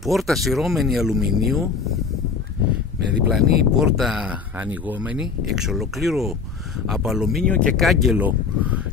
Πόρτα σειρώμενη αλουμινίου με διπλανή πόρτα ανοιγόμενη εξ ολοκλήρου από αλουμίνιο και κάγκελο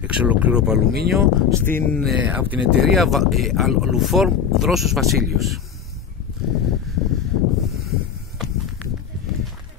εξ ολοκλήρου από αλουμίνιο στην, ε, από την εταιρεία ε, Aluform Δρόσος Βασίλειος.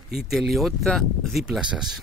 Η τελειότητα δίπλα σας.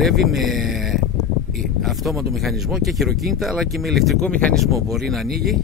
Δουλεύει με αυτόματο μηχανισμό και χειροκίνητα αλλά και με ηλεκτρικό μηχανισμό. Μπορεί να ανοίγει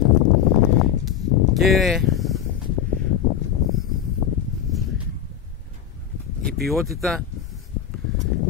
και η ποιότητα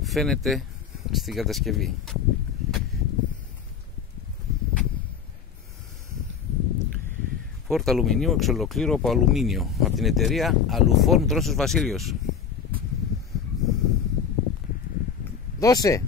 φαίνεται στην κατασκευή. Φόρτα αλουμινίου εξ ολοκλήρου από αλουμίνιο. Από την εταιρεία Aluform Τρόσος Βασίλειος Δώσε.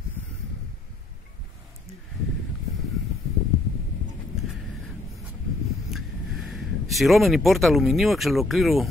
Σειρώμενη πόρτα αλουμινίου εξ ολοκλήρου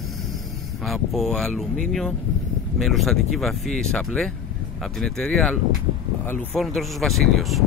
από αλουμίνιο με ελουστατική βαφή σαμπλέ από την εταιρεία Αλουφόρου Τρόσος Βασίλειος.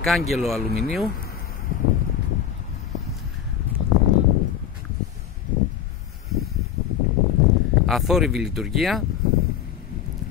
Κάγκελο αλουμινίου. Αθόρυβη λειτουργία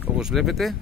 όπως βλέπετε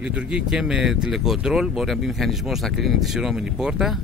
λειτουργεί και με τηλεκοντρόλ μπορεί να μπει μηχανισμός να κλείνει τη σειρώμενη πόρτα.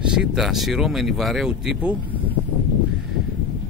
Σίτα σειρώμενη βαρέου τύπου.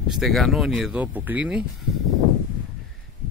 Στεγανώνει εδώ που κλείνει.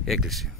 Έκλεισε.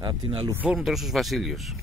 Από την Αλουφόρμ Τρόσος Βασίλειος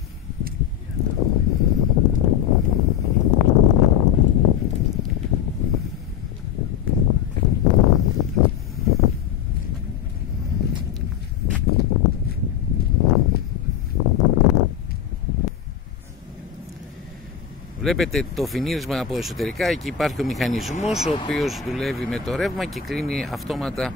Βλέπετε το φινίρισμα από εσωτερικά, εκεί υπάρχει ο μηχανισμός ο οποίος δουλεύει με το ρεύμα και κλείνει αυτόματα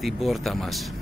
την πόρτα μας.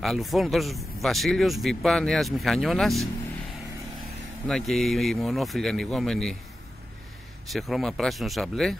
Αλουφόν τόσο Βασίλειος, Βιπά Νέας Μηχανιώνας. Να και η μονόφιλη ανοιγόμενη σε χρώμα πράσινο σαμπλέ.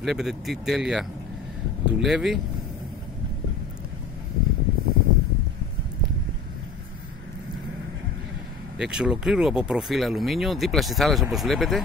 Βλέπετε τι τέλεια δουλεύει. Εξ ολοκλήρου από προφίλ αλουμίνιο δίπλα στη θάλασσα όπως βλέπετε.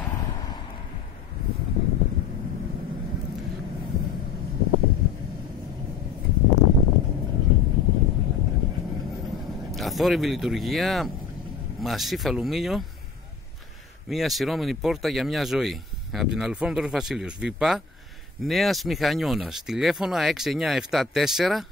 Αθόρυβη λειτουργία μασίφ αλουμίνιο μία σειρώμενη πόρτα για μια ζωή. Από την Αλφόντρος Βασίλειος. Βιπά Νέας Μηχανιώνας. Τηλέφωνο 6974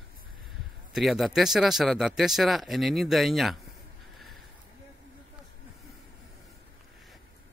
34 44 99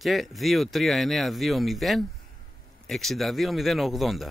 και 23920 62080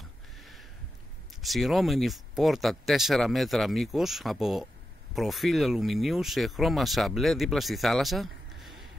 ψηρώμενη πόρτα 4 μέτρα μήκος από προφίλ αλουμινίου σε χρώμα σαμπλέ δίπλα στη θάλασσα.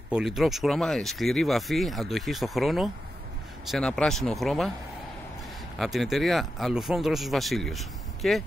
Πολυτρόξ χρώμα, σκληρή βαφή, αντοχή στο χρόνο σε ένα πράσινο χρώμα. Από την εταιρεία Αλουφρόν Δρόσος Βασίλειος. Και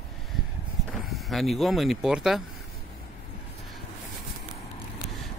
ανοιγόμενη πόρτα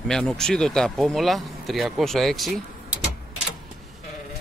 με ανοξίδωτα απόμολα 306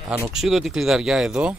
ανοξίδωτη κλειδαριά εδώ.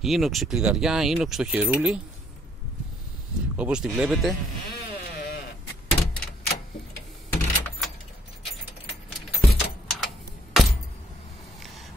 Ίνοξη κλειδαριά, ίνοξη στο χερούλι. Όπως τη βλέπετε.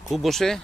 Κούμποσε.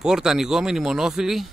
Πόρτα ανοιγόμενη μονόφιλη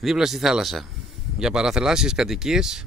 δίπλα στη θάλασσα. Για παραθελάσσιες κατοικίες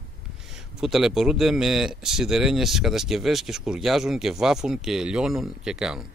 που ταλαιπωρούνται με σιδερένιες κατασκευές και σκουριάζουν και βάφουν και λιώνουν και κάνουν.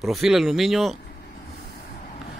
Προφίλ αλουμίνιο,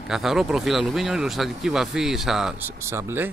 καθαρό προφίλ αλουμίνιο, ηλοστατική βαφή σα, σαμπλέ,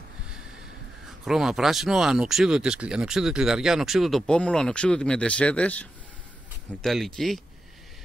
χρώμα πράσινο, ανοξίδωτη κλειδαριά, ανοξίδωτο πόμουλο, ανοξίδωτη μεντεσέδες, ιταλική,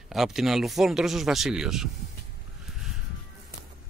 από την αλουφόρν τρόσος Βασίλειος.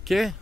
Και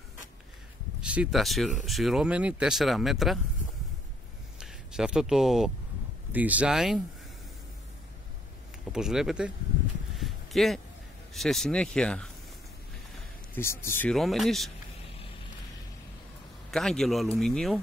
σίτα σειρώμενη 4 μέτρα σε αυτό το design όπως βλέπετε και σε συνέχεια της, της σειρώμενης κάγκελο αλουμινίου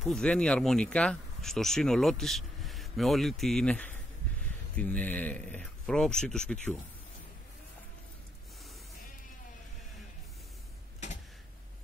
που δένει αρμονικά στο σύνολό της με όλη την, την ε, πρόοψη του σπιτιού.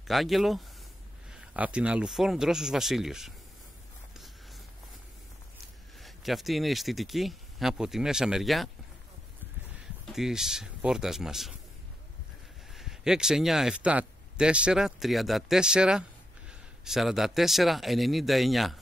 Κάγκελο από την Αλουφόρμ Δρόσος Βασίλειος. Και αυτή είναι η αισθητική από τη μέσα μεριά της πόρτας μας. 6, 9, 7, 4, 34, 44, 99.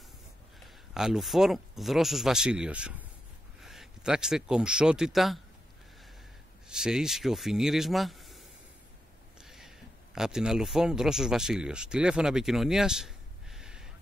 Αλουφόρμ Δρόσος Βασίλειος. Κοιτάξτε κομψότητα σε ίσιο φινίρισμα από την Αλουφόρμ Δρόσος Βασίλειος. Τηλέφωνο επικοινωνίας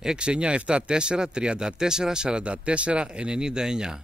6974 34 44 99.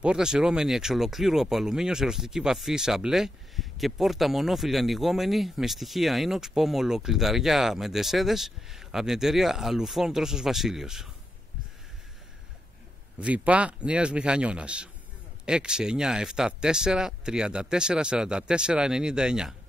Πόρτα σειρώμενη εξ ολοκλήρου από αλουμίνιο σε ρωστική βαφή σαμπλέ και πόρτα μονόφιλη ανοιγόμενη με στοιχεία ίνοξ, πόμολο, κλειδαριά, μεντεσέδες από την εταιρεία Αλουφόρμ Δρόσος Βασίλειος. Βιπά Νέας Μηχανιώνας 6974 34 44 99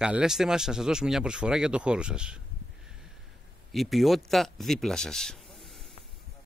Καλέστε μας να σας δώσουμε μια προσφορά για το χώρο σας. Η ποιότητα δίπλα σας.